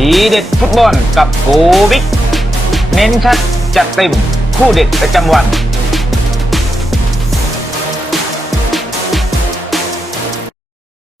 ทีเด็ดฟุตบอลกับโกวิกเน้นชัดจัดเต็มคู่เด็ดประจำวัน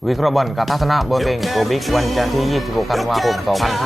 วิเคราะห์บอลกับทัศนะโบเต็งโกบิกวันจันทร์ที่ 26 ธันวาคม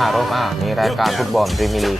2565มีรายการฟุตบอลพรีเมียร์ลีก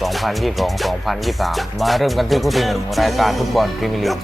2022-2023 มาเริ่มกันที่คู่ที่ 1 รายการฟุตบอลพรีเมียร์ลีก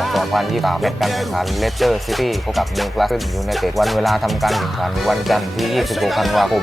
2022-2023แมตช์การแข่งขันเลสเตอร์ซิตี้พบกับนิวคาสเซิลยูไนเต็ดวันเวลาทำการแข่งขันวันจันทร์ที่ 26 ธันวาคม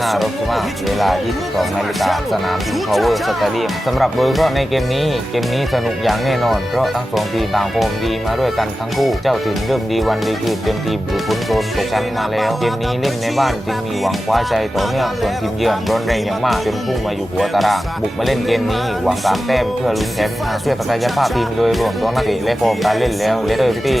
2565เวลา 22 นาฬิกาสนามพิงพาวเวอร์สเตเดียมสำหรับโดยเฉพาะในเกมนี้เกมนี้สนุกอย่างแน่นอนเพราะทั้งสองทีมต่างโฟมดีมาด้วยกันทั้งคู่เจ้าถิ่นเริ่มดีวันดีคืนเต็มทีมหรือขุนโซนตกชั้นมาแล้วเกมนี้เล่นในบ้านจึงมีหวังคว้าชัยต่อเนื่องส่วนทีมเยือนร้อนแรงอย่างมากจนพุ่งมาอยู่หัวตาราง บุกมาเล่นเกมนี้หวังสามแต้มเพื่อลุ้นแชมป์หากเทียบศักยภาพทีมโดยรวมตัวนักเตะและฟอร์มการเล่นแล้วเลสเตอร์ซิตี้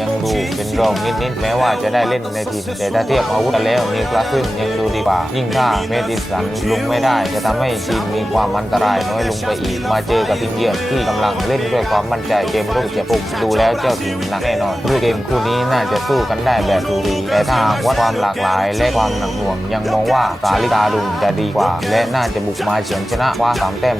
ยังดูเป็นรองนิดๆแม้ว่าจะได้เล่นในทีมแต่ถ้าเทียบอาวุธกันแล้วนิวคาสเซิลยังดูดีกว่า ยิ่งถ้าเมดิสันลงไม่ได้ จะทำให้ทีมมีความอันตรายน้อยลงไปอีก มาเจอกับทีมเยือนที่กำลังเล่นด้วยความมั่นใจเกมรุกเจ็บปุกดูแล้วเจ้าทีมหนักแน่นอนด้วยเกมคู่นี้น่าจะสู้กันได้แบบสูสีแต่ถ้าหากวัดความหลากหลายและความหนักหน่วง ยังมองว่าสาลิกาดุงจะดีกว่า และน่าจะบุกมาเฉือนชนะคว้าสามแต้ม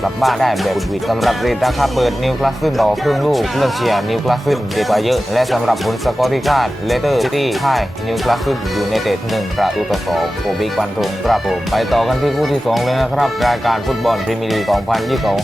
กลับบ้านได้แบบบุดหวิดสำหรับเรทราคาเปิดนิวคลาสซึนต่อครึ่งลูกเลือกเชียร์นิวคลาสซึนเด็ดกว่าเยอะ และสำหรับผลสกอร์ที่คาดเลเตอร์ซิตี้พ่ายนิวคลาสซึนอยู่ในเตะหนึ่งประตูต่อสองโกบิกวันทงครับผมไปต่อกันที่คู่ที่สองเลยนะครับรายการฟุตบอลพรีเมียร์ลีก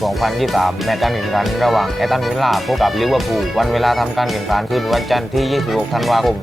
2022-2023แมตช์การแข่งขันระหว่างแอตตันวิลล่าพบกับลิเวอร์พูลวันเวลาทำการแข่งขันคืนวันจันทร์ที่ 26 ธันวาคม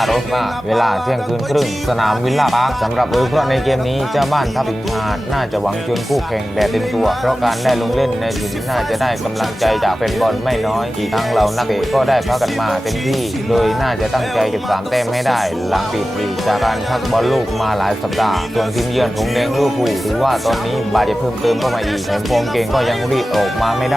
2565เวลาเที่ยงคืนครึ่ง สนามวิลล่าพาร์คสำหรับโดยเฉพาะในเกมนี้เจ้าบ้านทัพสิงหาดน่าจะหวังชวนคู่แข่งแบบเต็มตัว เพราะการได้ลงเล่นในถิ่นน่าจะได้กำลังใจจากแฟนบอลไม่น้อยอีกทั้งเรานักเตะก็ได้พักกันมาเต็มที่ โดยน่าจะตั้งใจเก็บสามแต้มให้ได้ หลังปิดลีกจากการพักบอลลูกมาหลายสัปดาห์ส่วนทีมเยือนของแดงลูกผู้ถือว่าตอนนี้บาดเจ็บเพิ่มเติมเข้ามาอีกแถมฟอร์มเก่งก็ยังรีดออกมาไม่ไ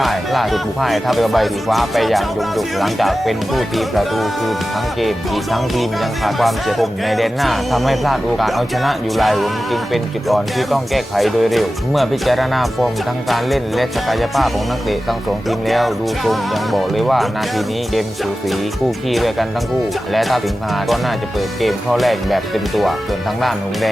ด้ล่าสุดผู้พ่ายทัพเรือใบสีฟ้าไปอย่างยงยุกหลังจากเป็นผู้ตีประตูคืนทั้งเกมอีกทั้งทีมยังขาดความเฉียบคมในแดนหน้าทำให้พลาดโอกาสเอาชนะอยู่หลายหนจึงเป็นจุดอ่อนที่ต้องแก้ไขโดยเร็ว เมื่อพิจารณาฟอร์มทั้งการเล่นและศักยภาพของนักเตะทั้งสองทีมแล้ว ดูทรงยังบอกเลยว่านาทีนี้เกมสูสีคู่ขี้ด้วยกันทั้งคู่ และถ้าถึงพาก็น่าจะเปิดเกมข้าแรกแบบเต็มตัวส่วนทางด้านหงแด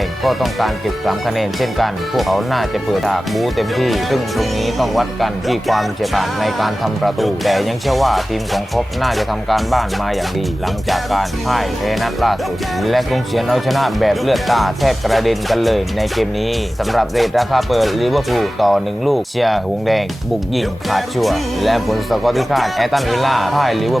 งก็ต้องการเก็บสามคะแนนเช่นกัน พวกเขาน่าจะเปิดฉากบูเต็มที่ ซึ่งตรงนี้ต้องวัดกันที่ความเฉียบขาดในการทำประตู แต่ยังเชื่อว่าทีมของครบน่าจะทำการบ้านมาอย่างดี หลังจากการพ่ายแพ้นัดล่าสุดและคงเฉียนเอาชนะแบบเลือดตาแทบกระเด็นกันเลยในเกมนี้สำหรับเรทราคาเปิดลิเวอร์พูลต่อ 1 ลูกเชียร์หงแดง บุกยิงขาดชัวและผลสกอร์ที่คาดแอตันวิลล่าพ่ายลิเวอ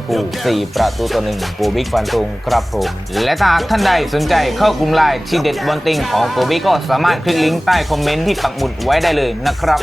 ร์พูล4 ประตูต่อหนึ่งปูบิ๊กฟันตุงครับผม และถ้าหากท่านใดสนใจเข้ากลุ่มไลน์ที่เด็ดบอลติงของโกบิก็สามารถคลิกลิงก์ใต้คอมเมนต์ที่ปักหมุดไว้ได้เลยนะครับ